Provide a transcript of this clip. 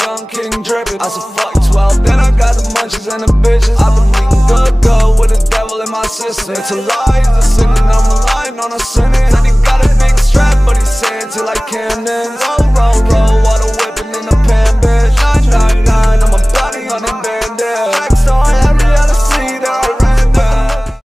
Young King drippin'. I said fuck 12, then I got the munchies and the bitches. I've been eating good good with the devil in my system. It's a lie, he's a sinning, I'm relying on a sinning. Said he got a big strap, but he's saying till I can't end.